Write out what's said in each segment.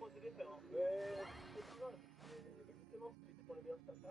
感じですよ。えー、えー、売ってますって言ってこれでやったんだ。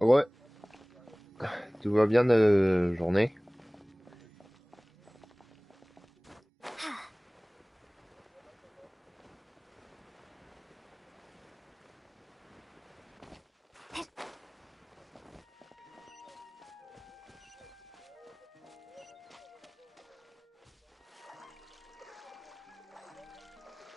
Ouais. Tout va bien de journée?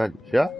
那你去啊。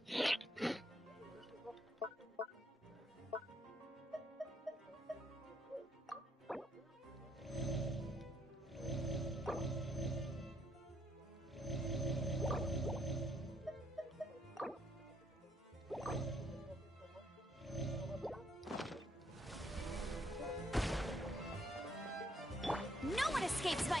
escapes my...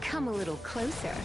Come a little closer.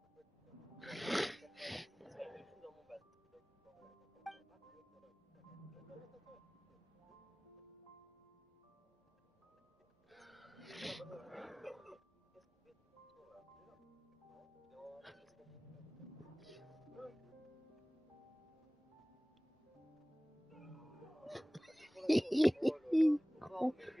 Oh.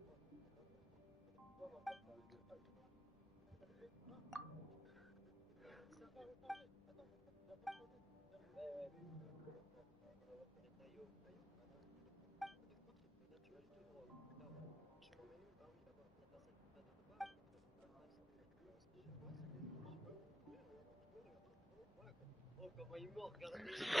where you want, you gotta be.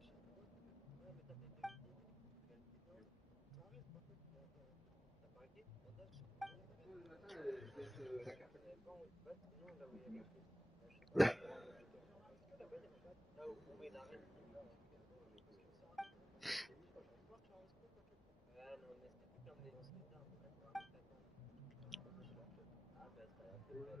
Thank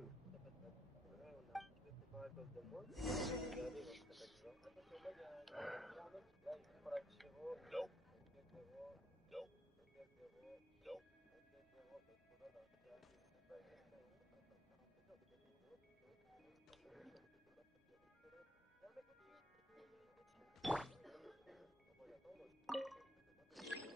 you.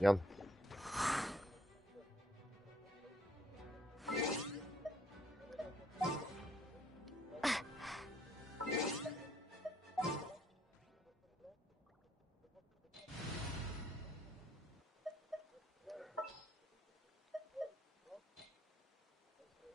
Yum.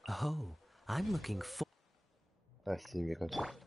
Oh, I'm looking for... Ah, sim, me aconteceu.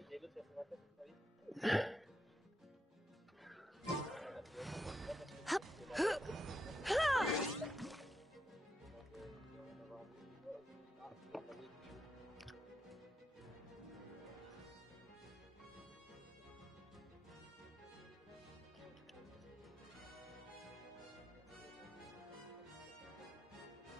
de los.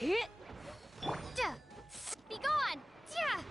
Be gone! Yeah.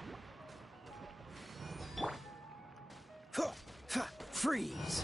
Freeze!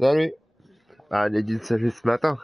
Salut Ah, on a dit salut ce matin.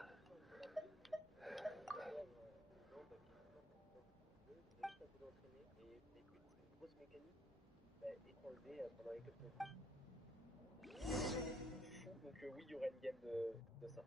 Donc euh, oui, il y aura une game de, ça.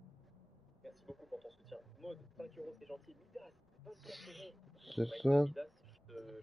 Merci beaucoup pour ton soutien. Mode, 5 euros, c'est gentil. Midas, 24 euros. Je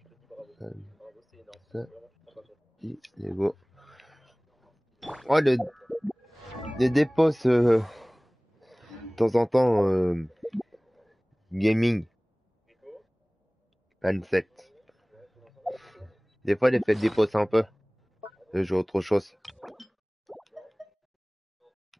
te dis bravo. Bravo, c'est énorme. Vraiment, je Oh le les dépôts, euh, de temps en temps, euh, gaming, Rico, 27. Des fois, les fêtes déposent un peu. Je joue autre chose.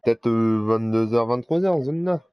Peut-être euh, 22h, 23h, zone là.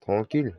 Tranquille.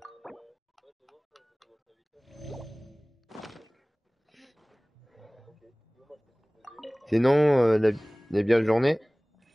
Sinon, euh, la, la bien journée.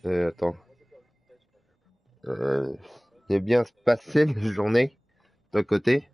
Euh, attends. Euh, les bien se passer la journée. De côté.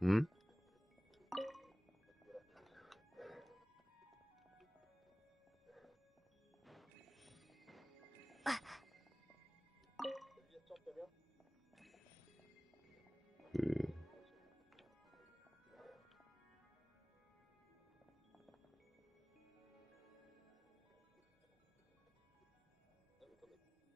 bah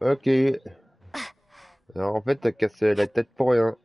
Ok. Alors en fait, t'as cassé la tête pour rien.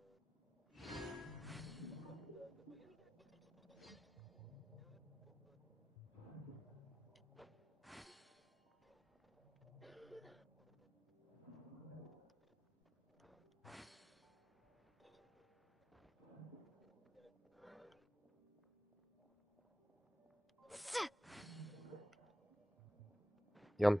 Yum.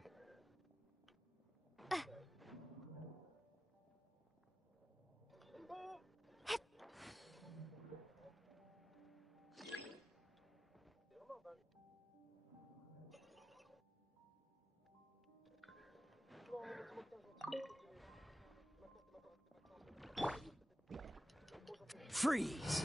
Freeze!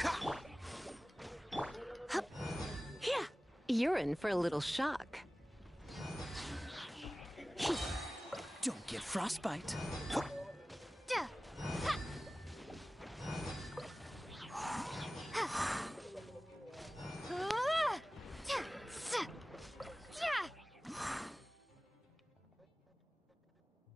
Ha! Hup. Yeah, you're in for a little shock. frostbite.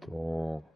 Putain.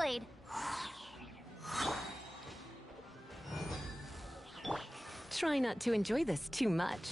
Windblade. Try not to enjoy this too much.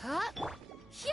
Huh? Yeah.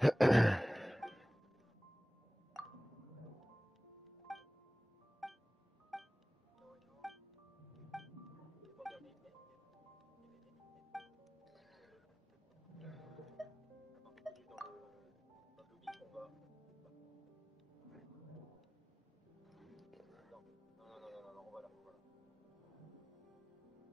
Ha. Ha. Yeah. Is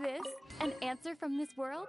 this an answer from this world?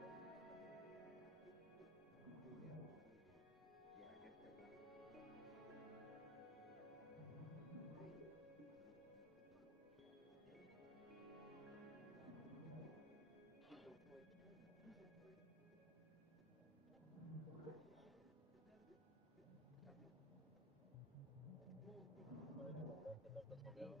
novela.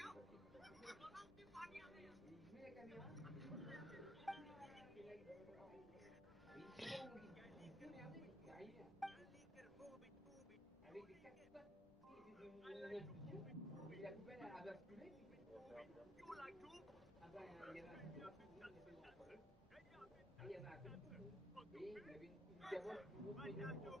muchachos.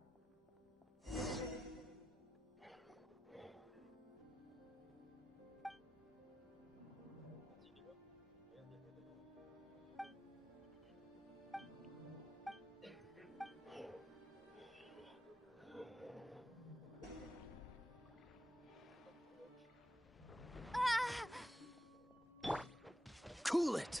Cool it.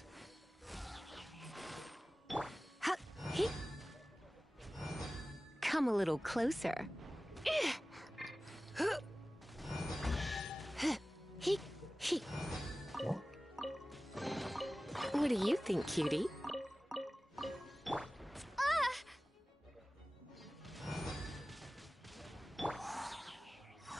Come a little closer. What do you think, cutie?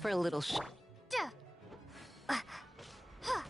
For a little sh. Duh. Uh, huh.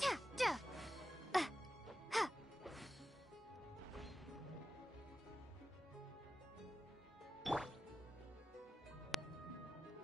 Duh, duh. Uh, huh.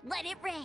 Let it rain.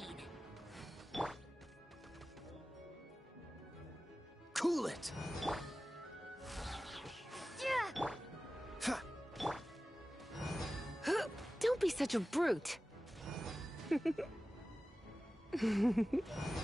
Cool it. Duh. Huh. Huh. Don't be such a brute. He. Get. Huh? Hit. He. Oh,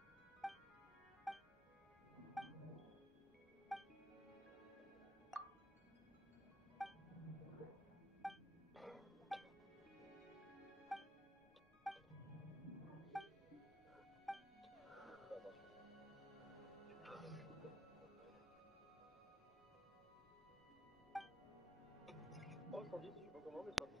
110, je sais pas comment, mais 110.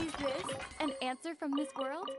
Is this an answer from this world?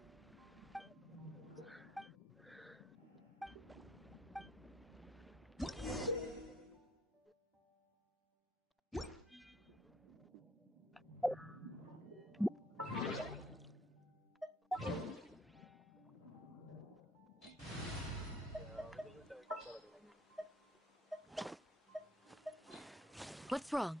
Wrong?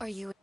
Are you.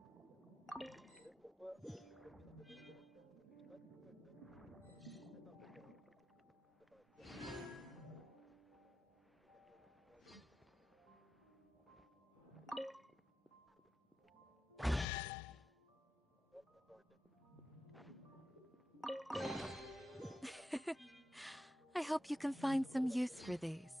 I hope you can find some use for these.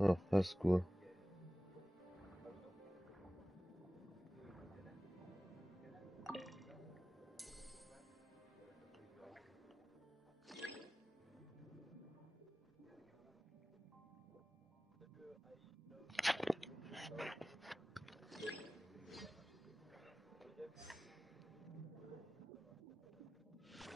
Oh, that's cool.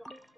Oh,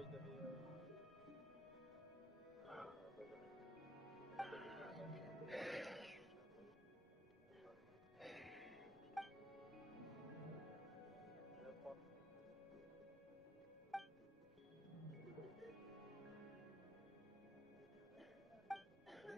Enfin, il avait.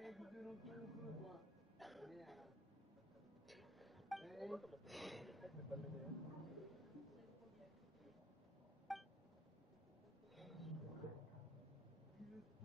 Hey, vous deux, l'entour.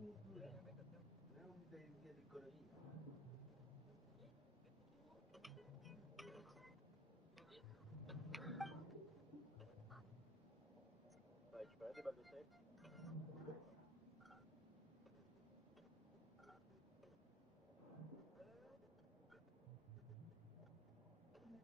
cultura, não é uma ideologia de economia.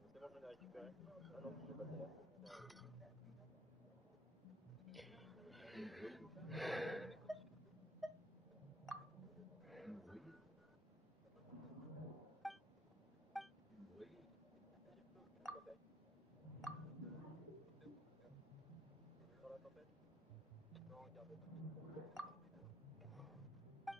Você vai jogar de pé, não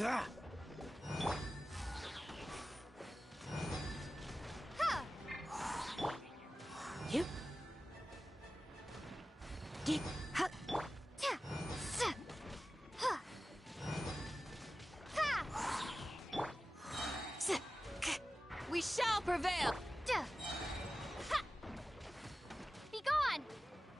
Ah!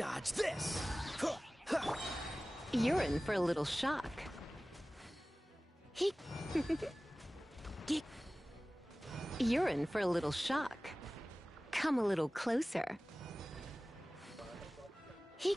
Dodge this! You're in for a little shock. You're in for a little shock. Come a little closer. He.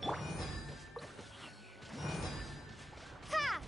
Ha.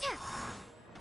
Ta.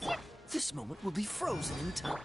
Ta. This moment will be frozen in time.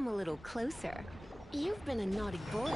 Come a little closer. You've been a naughty boy.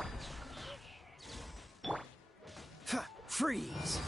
Freeze!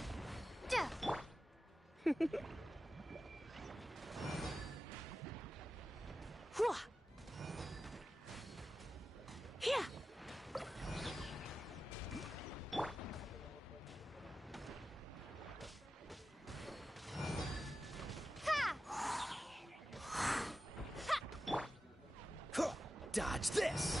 Dodge this.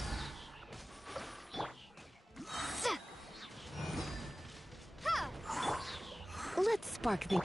Let's spark the.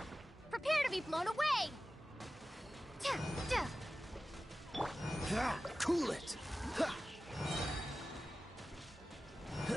Prepare to be blown away. Ah, cool it. Ha.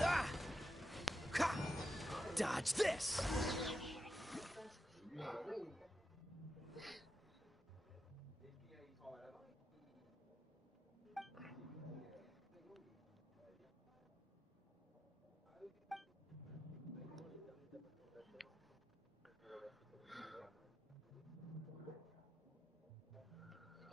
Ah. Ha. Dodge this.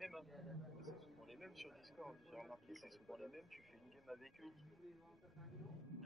Mêmes, hein. C'est souvent les mêmes sur Discord. J'ai remarqué, c'est souvent les mêmes. Tu fais une game avec eux.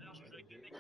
Alors, je joue avec des mecs.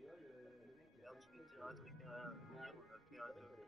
Merde, je vais te dire un truc. hein. Hier, on a fait un top.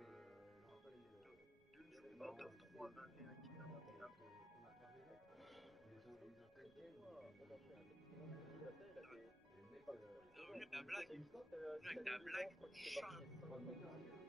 un top 3, 21 kills à 21. Ta blague, avec ta blague, chat.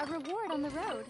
A reward on the road.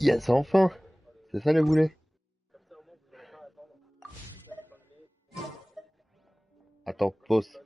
Yes, enfin C'est ça le boulet Attends, pause.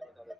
Gracias.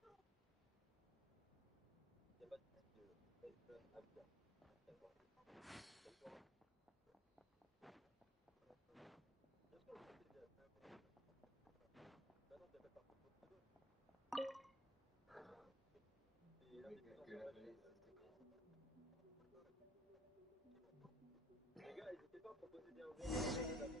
Les gars, n'hésitez pas à proposer des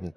Count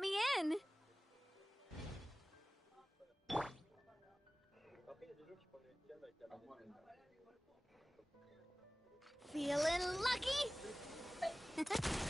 me in! Feeling lucky?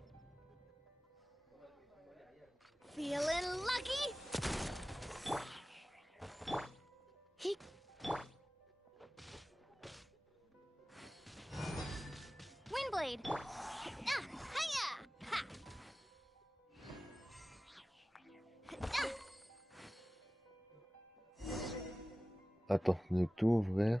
Attends, ne tout ouvrir.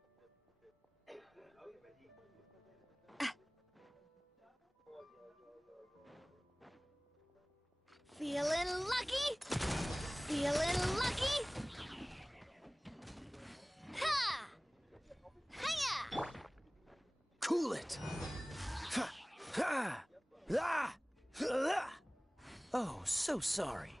so sorry.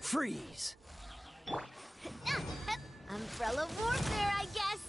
Freeze! Umbrella warfare, I guess.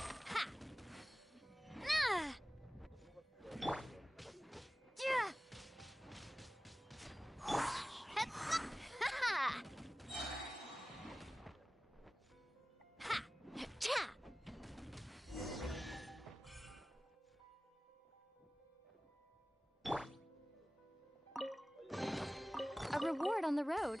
reward on the road.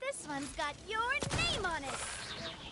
This one's got your name on it.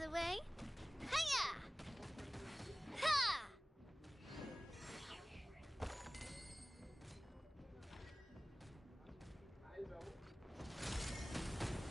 Hiya! Ha!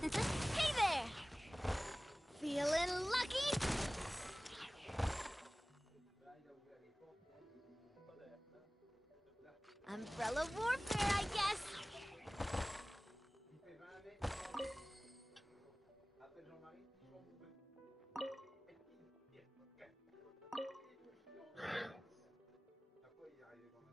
hey there! Feeling lucky? Umbrella warfare,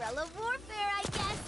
Umbrella warfare, I guess.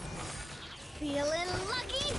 Feeling lucky?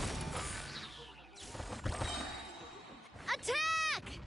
Attack!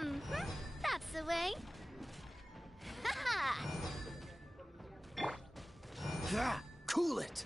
Mm-hmm. That's the way. Ha Ah, cool it.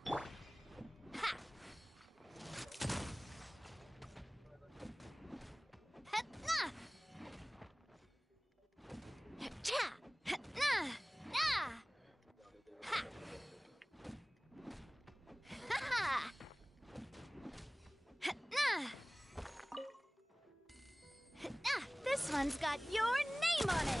Got your name on it.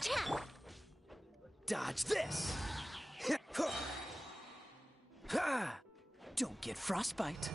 Cha! Dodge this. Don't get frostbite.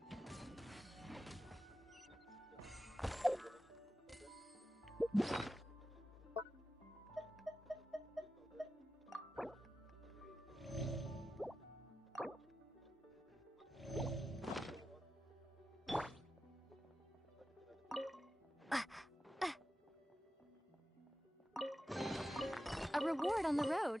Reward on the road.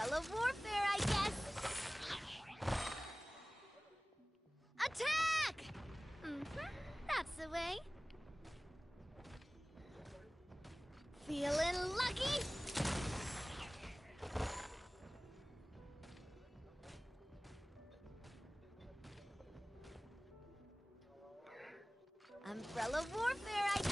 Of warfare, I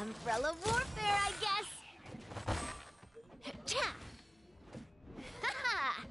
Umbrella warfare, I guess. Ha!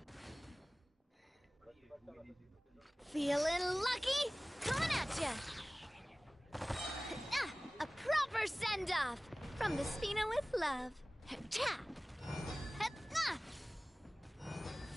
Feeling lucky? Coming at ya! Ah, a proper send-off from the Spina with love. Cha!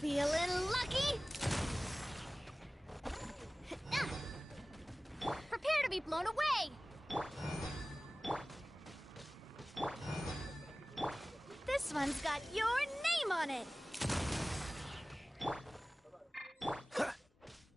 Feeling lucky? Ah. Prepare to be blown away! One's got your name on it!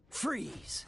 Freeze!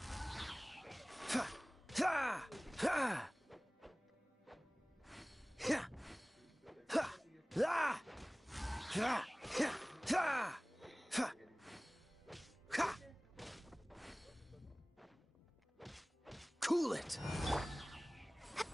Cool it!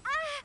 Ah!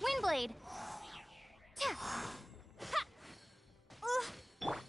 Windblade!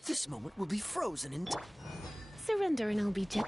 This moment will be frozen in Surrender and I'll be just...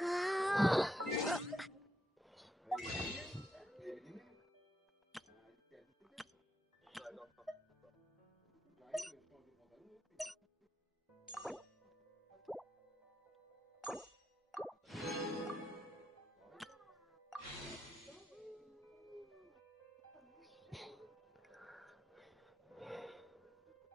Ah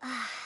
아!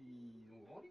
ils ont grandi.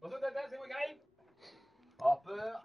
Bonjour Tata, c'est vous qui arrive Harper,